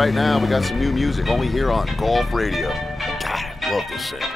right now, we got some new music only here on Golf Radio. God, I love this sample.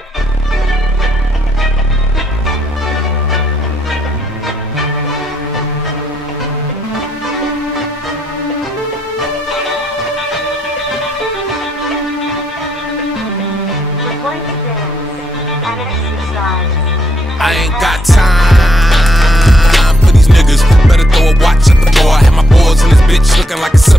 I ain't got time for these niggas.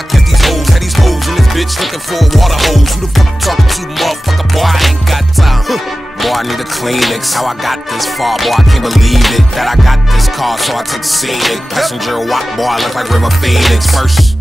Clock at these hoes. Have these hoes in this bitch looking for a water hose. Who the fuck talking to, motherfucker boy? I ain't got time. Boy, I need a Kleenex. How I got this far, boy, I can't believe it. That I got this car, so I take scenic. Passenger walk, boy, I look like River Phoenix. First.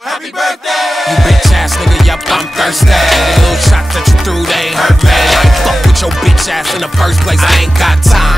Happy birthday! You bitch ass nigga, yup, I'm thirsty. Little shots that you threw, they ain't hurt me. I ain't fuck with your bitch ass in the first place. I ain't got time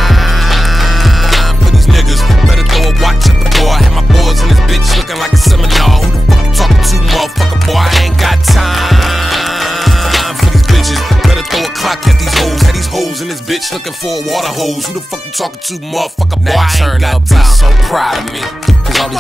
motherfucker boy? I ain't got time for these bitches. Better throw a clock at these hoes. Have these hoes in this bitch looking for a water hose. Who the fuck you talking to, motherfucker boy? I ain't got time. so proud of me. Cause all these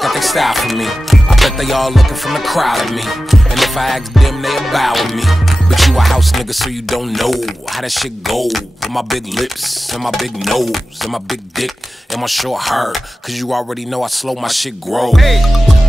got they style for me. I bet they all looking from the crowd at me. And if I ask them, they bow with me. But you a house nigga, so you don't know how that shit go. With my big lips, and my big nose, and my big dick, and my short hair. Cause you already know I slow my shit grow. Uh,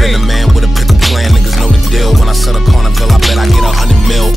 Been a man with a plan, niggas know the deal. When I set a carnival, I bet I get a hundred mil.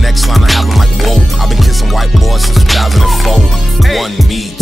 Next line I like. I've been kissing white boys since 2004. One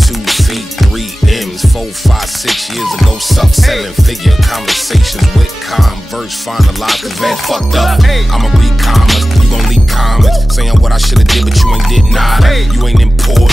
two feet, three M's, four, five, six years ago. Suck seven figure conversations with converse, cause man fucked up. I'ma read comments, you gon' leak comments. Saying what I should've did, but you ain't did nada. You ain't important,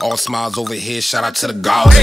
All smiles over here, shout out to the gods.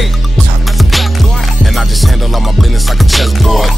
And I just handle all my business like a chessboard.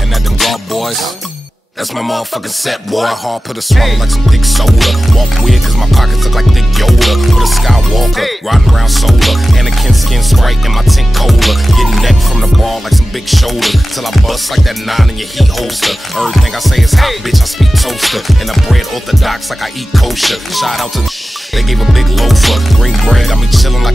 And at them guard boys. That's my motherfucking set, boy. Hard put a swallow like some thick soda. Walk weird cause my pockets look like thick Yoda. With a Skywalker, riding around solar. Anakin skin sprite in my tint cola. Getting neck from the ball like some big shoulders. Till I bust like that nine in your heat holster. Everything I say is hot, bitch. I speak toaster. And I bread orthodox like I eat kosher. Shout out to they gave a big loafer. Green bread, got me chillin' like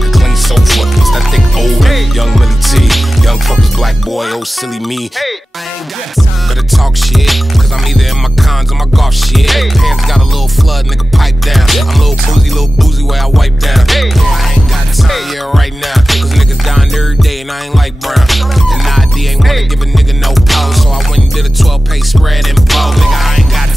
a clean sofa. It's that thick odor. Young Billy Dee. Young fuckers, black boy, oh silly me. Better talk shit, cause I'm either in my cons or my golf shit. Pants got a little flood, nigga, pipe down. I'm a little boozy, little boozy where I wipe down. Boy, I ain't got time, yeah, right now. Cause niggas dying every day and I ain't like brown. And ID ain't wanna give a nigga no pause, so I went and did a 12 pay spread and blow. Nigga, I ain't got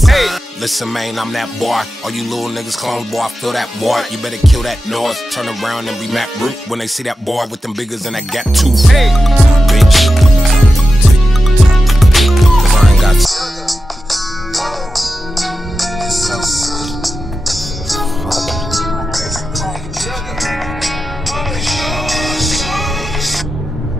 time. Listen, man, I'm that boy. All you little niggas clones, boy, I feel that boy. You better kill that noise. Turn around and be Matt Root when they see that boy with them biggers and that gap tooth. Bitch.